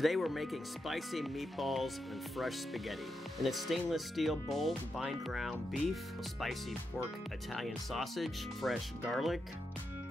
Today we're making spicy meatballs and fresh spaghetti. In a stainless steel bowl, combine ground beef, spicy pork Italian sausage, fresh garlic,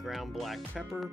ground black pepper,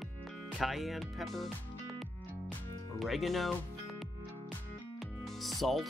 cayenne pepper, oregano, salt,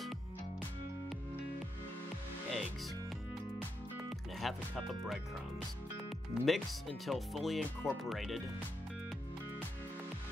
eggs, and a half a cup of breadcrumbs. Mix until fully incorporated.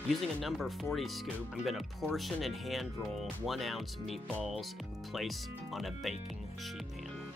Using a number 40 scoop, I'm going to portion and hand roll one ounce meatballs and place on a baking sheet pan.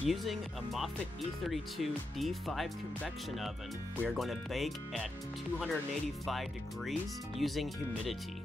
Using a Moffat E32 D5 convection oven, we are going to bake at 285 degrees using humidity.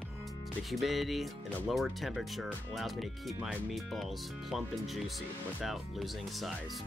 The humidity and a lower temperature allows me to keep my meatballs plump and juicy without losing size.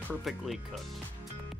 Perfectly cooked.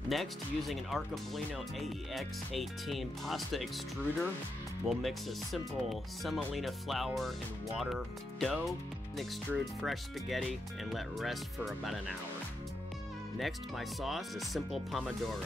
Next, using an Arcobaleno AEX18 pasta extruder, we'll mix a simple semolina flour and water dough, and extrude fresh spaghetti and let rest for about an hour. Next, my sauce is simple pomodoro.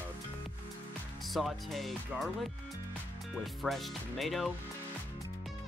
Saute garlic with fresh tomato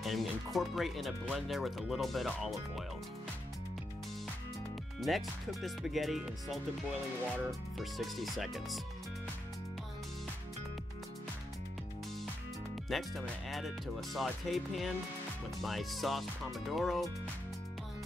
and incorporate in a blender with a little bit of olive oil. Next, cook the spaghetti in salted boiling water for 60 seconds. Next, I'm going to add it to a saute pan with my sauce pomodoro,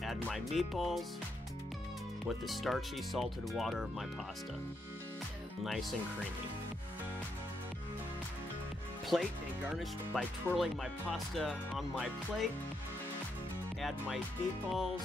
add my meatballs with the starchy salted water of my pasta. Nice and creamy. Plate and garnish by twirling my pasta on my plate. Add my meatballs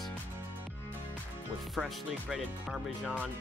with freshly grated Parmesan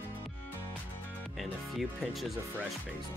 and a few pinches of fresh basil.